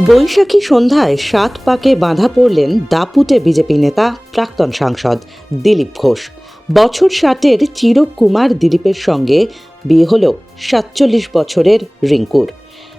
বৈশাখী সন্ধ্যায় সাত পাকে বাঁধা পড়লেন দাপুটে বিজেপি নেতা, প্রাক্তন সাংসদ দিলীপ ঘোষ। বছর ষাটের চিরকুমার দিলীপের সঙ্গে বিয়ে হল সাতচল্লিশ বছরের রিঙ্কুর।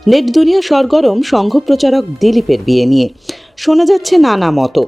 নেট দুনিয়া সরগরম সংঘ প্রচারক দিলীপের বিয়ে নিয়ে। শোনা যাচ্ছে নানা মতো।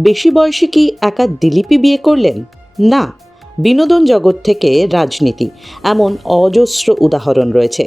বেশি বয়সে কি একা দিলীপই বিয়ে করলেন? না বিনোদন জগৎ থেকে রাজনীতি, এমন অজস্র উদাহরণ রয়েছে।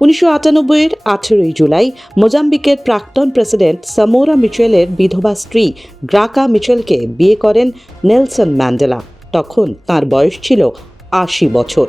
উনিশশো আটানব্বইয়ের আঠেরোই জুলাই মোজাম্বিকের প্রাক্তন প্রেসিডেন্ট সামোরা মিচেলের বিধবা স্ত্রী গ্রাকা মিচেলকে বিয়ে করেন নেলসন ম্যান্ডেলা। তখন তার বয়স ছিল আশি বছর।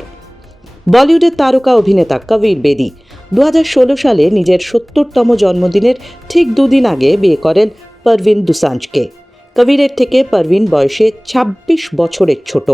বলিউডের তারকা অভিনেতা কবির বেদি দু সালে নিজের সত্তরতম জন্মদিনের ঠিক দুদিন আগে বিয়ে করেন পারভিন দুসাঞ্জকে। কবিরের থেকে পারভিন বয়সে ২৬ বছরের ছোট।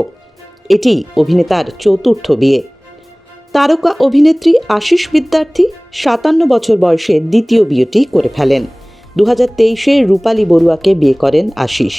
এটি অভিনেতার চতুর্থ বিয়ে। তারকা অভিনেত্রী আশিস বিদ্যার্থী সাতান্ন বছর বয়সে দ্বিতীয় বিয়েটি করে ফেলেন। দু হাজার তেইশে রূপালী বড়ুয়াকে বিয়ে করেন আশিস।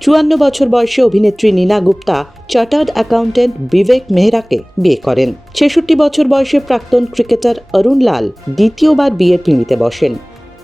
চুয়ান্ন বছর বয়সে অভিনেত্রী নীনা গুপ্তা চার্টার্ড অ্যাকাউন্টেন্ট বিবেক মেহরাকে বিয়ে করেন। ছেষট্টি বছর বয়সে প্রাক্তন ক্রিকেটার অরুণ লাল দ্বিতীয়বার বিয়ের পিঁড়িতে বসেন।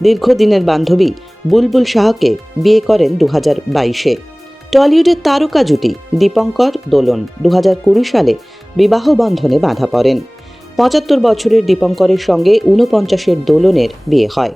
দীর্ঘদিনের বান্ধবী বুলবুল শাহকে বিয়ে করেন দু হাজার বাইশে। টলিউডের তারকা জুটি দীপঙ্কর দোলন দু সালে বিবাহ বন্ধনে বাঁধা পড়েন। পঁচাত্তর বছরের দীপঙ্করের সঙ্গে ঊনপঞ্চাশের দোলনের বিয়ে হয়।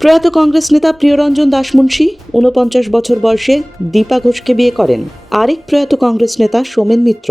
প্রয়াত কংগ্রেস নেতা প্রিয়রঞ্জন দাসমুন্সী ঊনপঞ্চাশ বছর বয়সে দীপা ঘোষকে বিয়ে করেন। আরেক প্রয়াত কংগ্রেস নেতা সোমেন মিত্র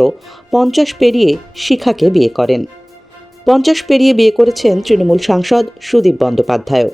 পঞ্চাশ পেরিয়ে শিখাকে বিয়ে করেন। পঞ্চাশ পেরিয়ে বিয়ে করেছেন তৃণমূল সাংসদ সুদীপ বন্দ্যোপাধ্যায়ও।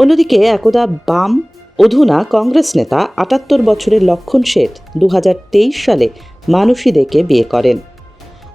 অন্যদিকে একদা বাম অধুনা কংগ্রেস নেতা আটাত্তর বছরের লক্ষণ শেঠ দু হাজার তেইশ সালে মানসী দেকে বিয়ে করেন।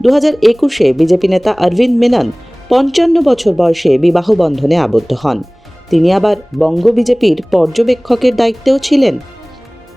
দু হাজার একুশে বিজেপি নেতা অরবিন্দ মেনন পঞ্চান্ন বছর বয়সে বিবাহ বন্ধনে আবদ্ধ হন। তিনি আবার বঙ্গ বিজেপির পর্যবেক্ষকের দায়িত্বেও ছিলেন।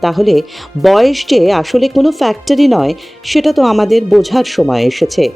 তাহলে বয়স যে আসলে কোনো ফ্যাক্টরি নয়, সেটা তো আমাদের বোঝার সময় এসেছে।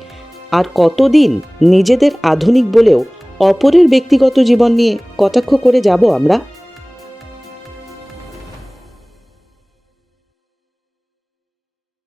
আর কতদিন নিজেদের আধুনিক বলেও অপরের ব্যক্তিগত জীবন নিয়ে কটাক্ষ করে যাব আমরা?